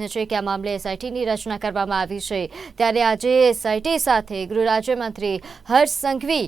નોંધ્ય છે કે આ મામલે એસઆઈટીની રચના કરવામાં આવી છે. ત્યારે આજે એસઆઈટી સાથે ગૃહ રાજ્યમંત્રી હર્ષ સંઘવી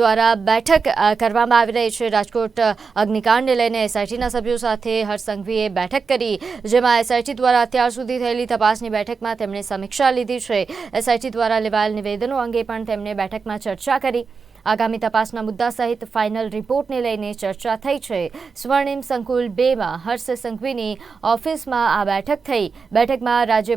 દ્વારા બેઠક કરવામાં આવી રહી છે. રાજકોટ અગ્નિકાંડને લઈને એસઆઈટીના સભ્યો સાથે હર્ષ સંઘવીએ બેઠક કરી, જેમાં એસઆઈટી દ્વારા અત્યાર સુધી થયેલી તપાસની બેઠકમાં તેમણે સમીક્ષા લીધી છે. એસઆઈટી દ્વારા લેવાયેલ નિવેદનો અંગે પણ તેમણે બેઠકમાં ચર્ચા કરી. આગામી તપાસના મુદ્દા સહિત ફાઇનલ રિપોર્ટને લઈને ચર્ચા થઈ છે. સ્વર્ણિમ સંકુલ બેમાં હર્ષ સંઘવીની ઓફિસમાં આ બેઠક થઈ. બેઠકમાં રાજ્ય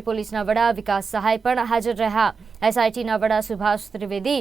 પોલીસના વડા વિકાસ સહાય પણ હાજર રહ્યા. એસઆઈટીના વડા સુભાષ ત્રિવેદી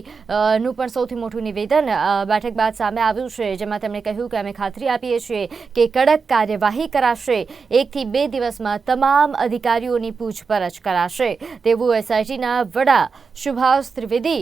નું પણ સૌથી મોટું નિવેદન બેઠક બાદ સામે આવ્યું છે, જેમાં તેમણે કહ્યું કે અમે ખાતરી આપીએ છીએ કે કડક કાર્યવાહી કરાશે. એકથી બે દિવસમાં તમામ અધિકારીઓની પૂછપરછ કરાશે. તેવું એસઆઈટીના વડા સુભાષ ત્રિવેદી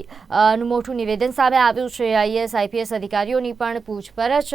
નું મોટું નિવેદન સામે આવ્યું છે. આઈએસ આઈપીએસ અધિકારીઓની પણ પૂછપરછ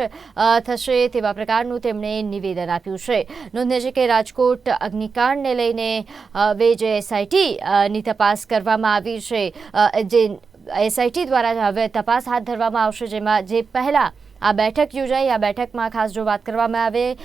થશે તેવા પ્રકારનું તેમણે નિવેદન આપ્યું છે. નોંધે છે કે રાજકોટ અગ્નિકાંડને લઈને હવે જે એસઆઈટી ની તપાસ કરવામાં આવી છે. જે એસઆઈટી દ્વારા હવે તપાસ હાથ ધરવામાં આવશે, જેમાં જે પહેલાં આ બેઠક યોજાઈ, આ બેઠકમાં ખાસ જો વાત કરવામાં આવે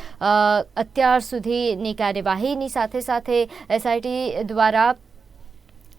અત્યાર સુધીની કાર્યવાહીની સાથે સાથે એસઆઈટી દ્વારા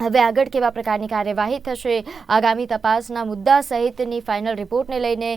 હવે આગળ કેવા પ્રકારની કાર્યવાહી થશે, આગામી તપાસના મુદ્દા સહિતની ફાઇનલ રિપોર્ટને લઈને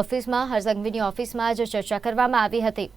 ઓફિસમાં હરસંઘવીની ઓફિસમાં જ ચર્ચા કરવામાં આવી હતી.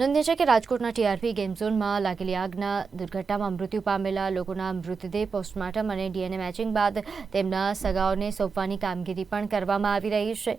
નોંધ્ય છે કે રાજકોટના ટીઆરપી ગેમ ઝોનમાં લાગેલી આગના દુર્ઘટનામાં મૃત્યુ પામેલા લોકોના મૃતદેહ પોસ્ટમોર્ટમ અને ડીએનએ મેચિંગ બાદ તેમના સગાઓને સોંપવાની કામગીરી પણ કરવામાં આવી રહી છે.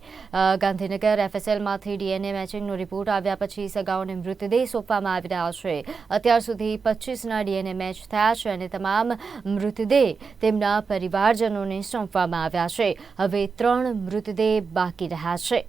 ગાંધીનગર એફએસએલમાંથી ડીએનએ મેચિંગનો રિપોર્ટ આવ્યા પછી સગાઓને મૃતદેહ સોંપવામાં આવી રહ્યા છે. અત્યાર સુધી પચીસના ડીએનએ મેચ થયા છે અને તમામ મૃતદેહ તેમના પરિવારજનોને સોંપવામાં આવ્યા છે. હવે ત્રણ મૃતદેહ બાકી રહ્યા છે.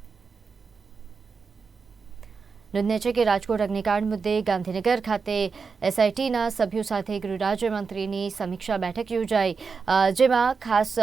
નોંધનીય છે કે રાજકોટ અગ્નિકાંડ મુદ્દે ગાંધીનગર ખાતે એસઆઈટીના સભ્યો સાથે ગૃહ રાજ્યમંત્રીની સમીક્ષા બેઠક યોજાઈ. જેમાં ખાસ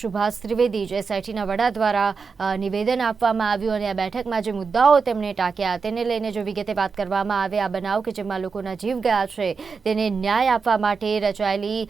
સુભાષ ત્રિવેદી જે એસઆઈટીના વડા દ્વારા નિવેદન આપવામાં આવ્યું અને આ બેઠકમાં જે મુદ્દાઓ તેમણે ટાંક્યા તેને લઈને જો વિગતે વાત કરવામાં આવે, આ બનાવ કે જેમાં લોકોના જીવ ગયા છે, તેને ન્યાય આપવા માટે રચાયેલી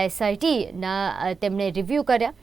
એસઆઈટીના તેમણે રિવ્યૂ કર્યા.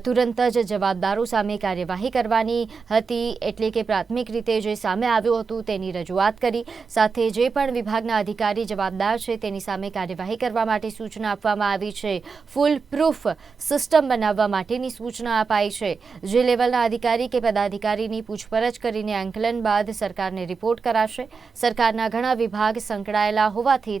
તુરંત જ જવાબદારો સામે કાર્યવાહી કરવાની હતી, એટલે કે પ્રાથમિક રીતે જે સામે આવ્યું હતું તેની રજૂઆત કરી. સાથે જે પણ વિભાગના અધિકારી જવાબદાર છે તેની સામે કાર્યવાહી કરવા માટે સૂચના આપવામાં આવી છે. ફૂલ પ્રૂફ સિસ્ટમ બનાવવા માટેની સૂચના અપાઈ છે. જે લેવલના અધિકારી કે પદાધિકારીની પૂછપરછ કરીને આંકલન બાદ સરકારને રિપોર્ટ કરાશે. સરકારના ઘણા વિભાગ સંકળાયેલા હોવાથી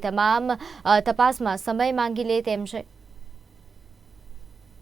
તમામ તપાસમાં સમય માંગી લે તેમ છે.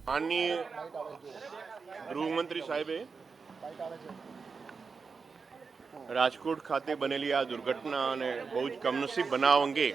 માનનીય ગૃહમંત્રી સાહેબે રાજકોટ ખાતે બનેલી આ દુર્ઘટના અને બહુ જ કમનસીબ બનાવ અંગે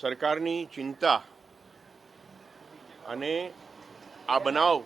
સરકારની ચિંતા અને આ બનાવ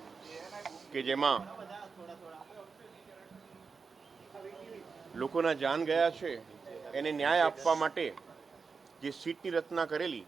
કે જેમાં લોકોના જાન ગયા છે, એને ન્યાય આપવા માટે જે સીટની રચના કરેલી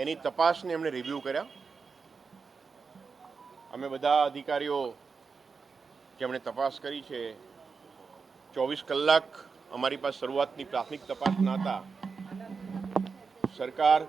એની તપાસને એમણે રિવ્યૂ કર્યા. અમે બધા અધિકારીઓ જેમણે તપાસ કરી છે, ચોવીસ કલાક અમારી પાસે શરૂઆતની પ્રાથમિક તપાસના હતા. સરકાર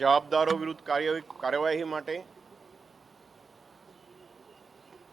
જવાબદારો વિરુદ્ધ કાર્યવાહી માટે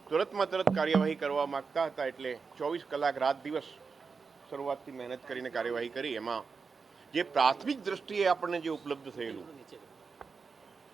તુરંતમાં તરત કાર્યવાહી કરવા માગતા હતા એટલે ચોવીસ કલાક રાત દિવસ શરૂઆતથી મહેનત કરીને કાર્યવાહી કરી. એમાં જે પ્રાથમિક દ્રષ્ટિએ આપણને જે ઉપલબ્ધ થયેલું,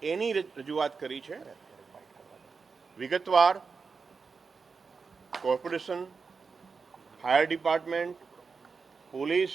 એની રજૂઆત કરી છે. વિગતવાર, corporation, fire department, police,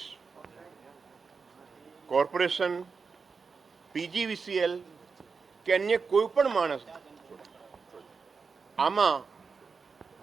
corporation, PGVCL, કે અન્ય કોઈ પણ માણસ. આમાં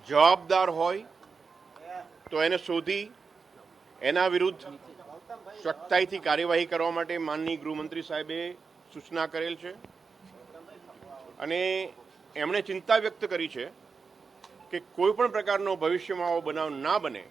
જવાબદાર હોય તો એને શોધી, એના વિરુદ્ધ સખ્તાઈથી કાર્યવાહી કરવા માટે માનની ગૃહમંત્રી સાહેબે સૂચના કરેલ છે. અને એમણે ચિંતા વ્યક્ત કરી છે કે કોઈ પણ પ્રકારનો ભવિષ્યમાં આવો બનાવ ના બને,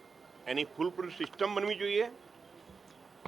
એની ફૂલપ્રૂફ સિસ્ટમ બનવી જોઈએ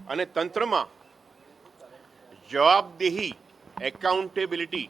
અને તંત્રમાં જવાબદેહી, એકાઉન્ટેબિલિટી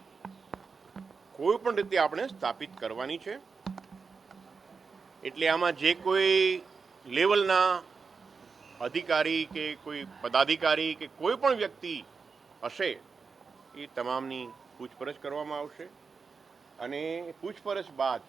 કોઈ પણ રીતે આપણે સ્થાપિત કરવાની છે. એટલે આમાં જે કોઈ લેવલના અધિકારી કે કોઈ પદાધિકારી કે કોઈ પણ વ્યક્તિ હશે, એ તમામની પૂછપરછ કરવામાં આવશે અને પૂછપરછ બાદ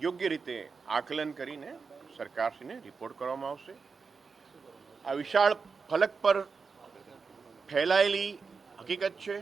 યોગ્ય રીતે આકલન કરીને સરકારશ્રીને રિપોર્ટ કરવામાં આવશે. આ વિશાળ ફલક પર ફેલાયેલી હકીકત છે.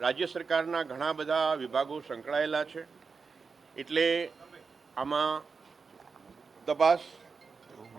રાજ્ય સરકારના ઘણા બધા વિભાગો સંકળાયેલા છે. એટલે આમાં તપાસ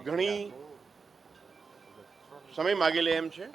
ઘણી સમય માગી લે એમ છે.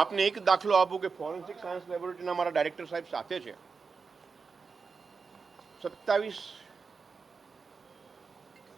આપને એક દાખલો આપું કે ફોરેન્સિક સાયન્સ લેબોરેટરીના મારા ડાયરેક્ટર સાહેબ સાથે છે. સત્તાવીસ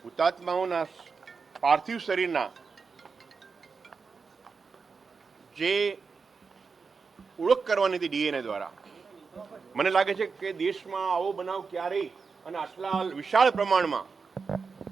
હુતાત્માઓના પાર્થિવ શરીરના જે ઓળખ કરવાની હતી ડીએનએ દ્વારા. મને લાગે છે કે દેશમાં આવો બનાવ ક્યારેય અને આટલા વિશાળ પ્રમાણમાં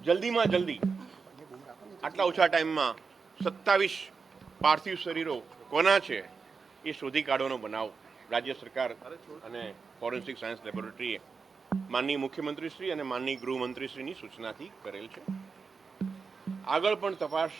જલ્દીમાં જલ્દી, આટલા ઓછા ટાઈમમાં સત્તાવીસ પાર્થિવ શરીરો કોના છે એ શોધી કાઢવાનો બનાવ રાજ્ય સરકાર અને ફોરેન્સિક સાયન્સ લેબોરેટરીએ માનનીય મુખ્યમંત્રીશ્રી અને માનનીય ગૃહમંત્રીશ્રીની સૂચનાથી કરેલ છે. આગળ પણ તપાસ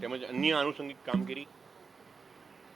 તેમજ અન્ય આનુષંગિક કામગીરી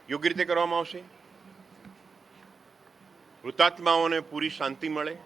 યોગ્ય રીતે કરવામાં આવશે. મૃતાત્માઓને પૂરી શાંતિ મળે.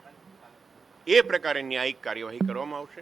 એ પ્રકારે ન્યાયિક કાર્યવાહી કરવામાં આવશે.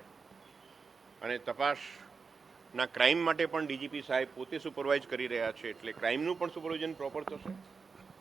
અને તપાસના ક્રાઇમ માટે પણ ડીજીપી સાહેબ પોતે સુપરવાઇઝ કરી રહ્યા છે, એટલે ક્રાઇમનું પણ સુપરવિઝન પ્રોપર થશે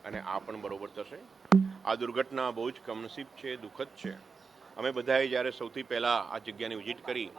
અને આ પણ બરોબર થશે. આ દુર્ઘટના બહુ જ કમનસીબ છે, દુઃખદ છે. અમે બધાએ જ્યારે સૌથી પહેલાં આ જગ્યાની વિઝિટ કરી,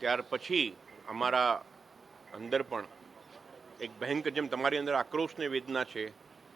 ત્યાર પછી અમારા અંદર પણ એક ભયંકર જેમ તમારી અંદર આક્રોશ ને વેદના છે,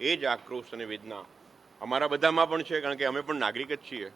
એ જ આક્રોશ અને વેદના અમારા બધામાં પણ છે, કારણ કે અમે પણ નાગરિક જ છીએ.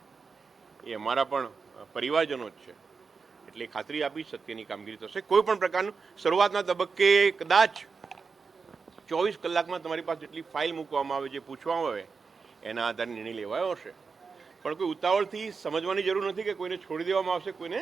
એ અમારા પણ પરિવારજનો જ છે. એટલે ખાતરી આપી સત્યની કામગીરી થશે. કોઈ પણ પ્રકારનું શરૂઆતના તબક્કે કદાચ ચોવીસ કલાકમાં તમારી પાસે જેટલી ફાઇલ મૂકવામાં આવે, જે પૂછવામાં આવે, એના આધારે નિર્ણય લેવાયો હશે. પણ કોઈ ઉતાવળથી સમજવાની જરૂર નથી કે કોઈને છોડી દેવામાં આવશે, કોઈને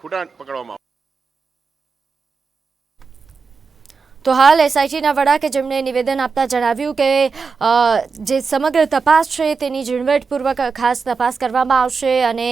ખોટા પકડવામાં આવશે તો હાલ એસઆઈટીના વડા કે જેમણે નિવેદન આપતા જણાવ્યું કે જે સમગ્ર તપાસ છે તેની ઝીણવટપૂર્વક ખાસ તપાસ કરવામાં આવશે અને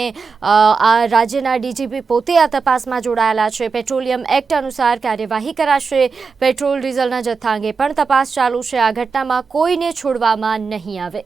આ રાજ્યના ડીજીપી પોતે આ તપાસમાં જોડાયેલા છે. પેટ્રોલિયમ એક્ટ અનુસાર કાર્યવાહી કરાશે. પેટ્રોલ, ડીઝલના જથ્થા અંગે પણ તપાસ ચાલુ છે. આ ઘટનામાં કોઈને છોડવામાં નહીં આવે.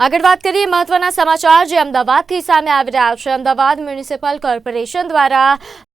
આગળ વાત કરીએ મહત્વના સમાચાર જે અમદાવાદથી સામે આવી રહ્યા છે. અમદાવાદ મ્યુનિસિપલ કોર્પોરેશન દ્વારા